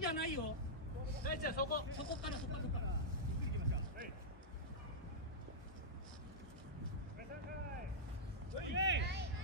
じゃないよ。大ちゃんそこ。そこからそこから。そこからゆっくり行きましょう、はい。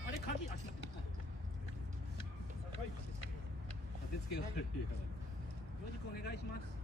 あれ鍵？足、高い。立て付けが。よろしくお願いします。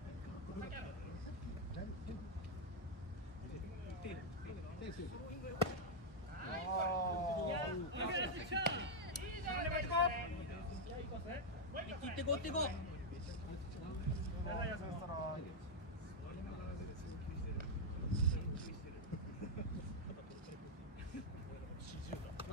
ってこうってこう。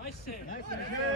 ナイスセーブ。ナイスセーブ。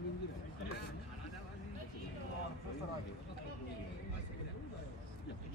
人い。いや、お。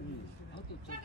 ん、あと、ー。う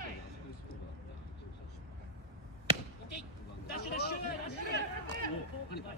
い。だ。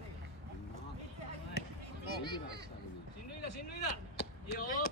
い。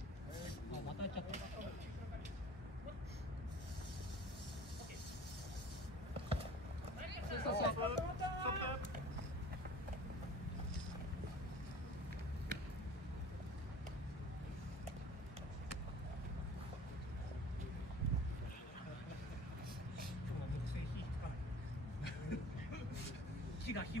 上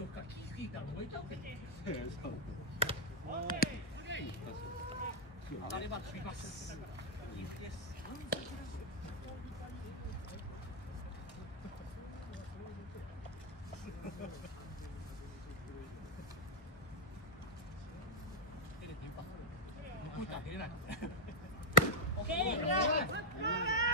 がれば飛びます。いいです。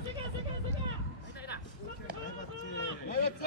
Okay. ナイスナ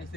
イス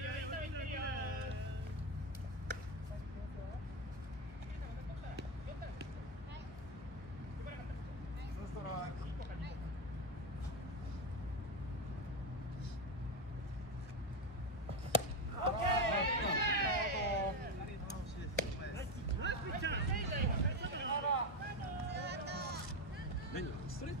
何ストレート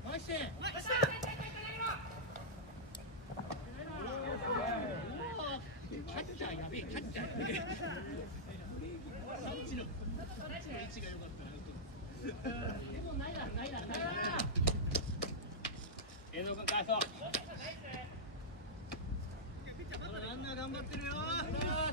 頑張ってるよ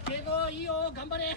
けどいいよ頑張れい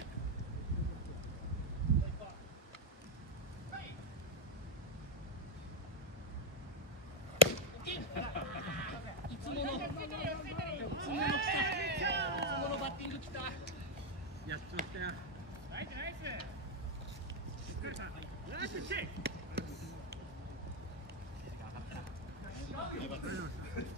つものいつもの来たいつものバッティング来たやっちまったよ。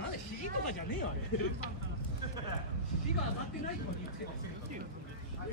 なんで肘とかじゃねえよあれ肘が上がってないとに言ってますよはい、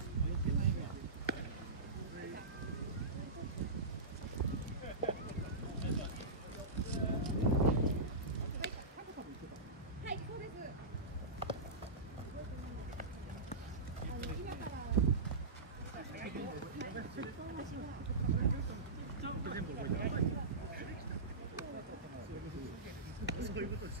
いうことです。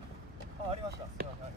あありました。すみませんはい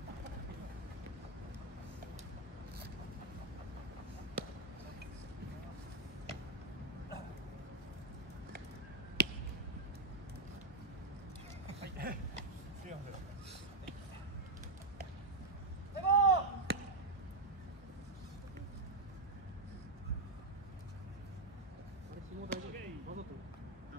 すみません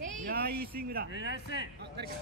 えい。やいいスイングだナイスあ誰か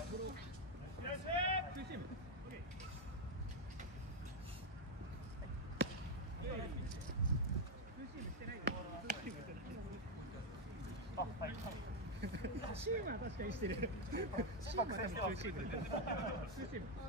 チームは確かにしてる。チームは多分ツーチーム。ツーチーム。あ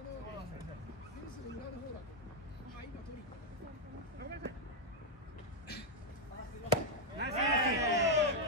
ごめんなさい。ナイスえい。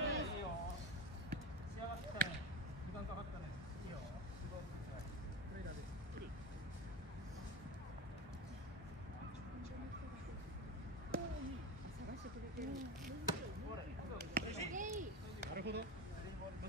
なるほど。わ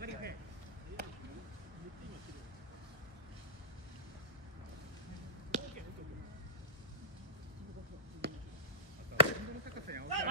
かりません。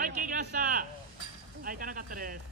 はい行きました。あ行かなかったです。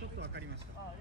ちょっとわかりました。もう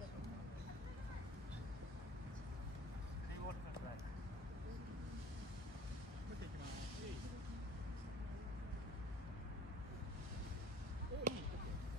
一回いきます。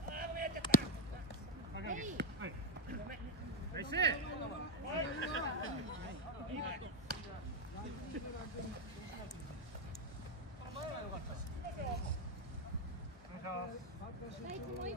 あえい。はい。ナイス。第一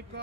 あ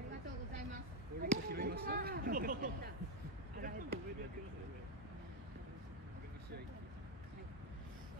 りがとうございます。俺一個拾いました。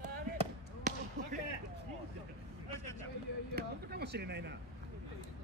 あーやった本当かもしれないな。い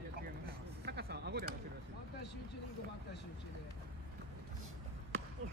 や違うな。高さ顎で合わせるらしい。バッター集中でいこうバッター集中で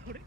あれ？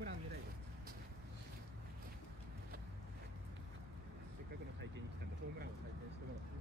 ムラン狙いですせっかくの会見に来たんでホームランを体験してもらって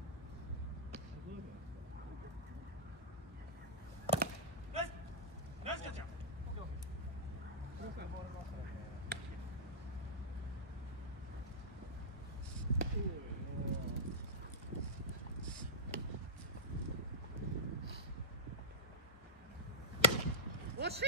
惜し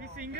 い!いいスイング!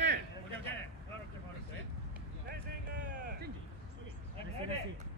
Merci, merci.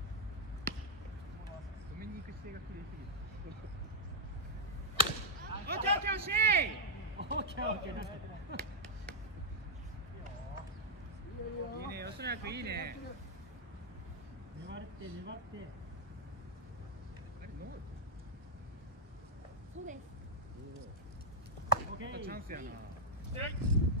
ンスやな。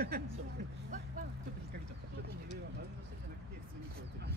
そうワンちょっと引っ掛けちゃった。ちょっとね上はバウンドしてじゃなくて普通にこうやって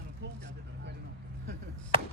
あのポンって当てたら入れなかった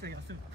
さん休む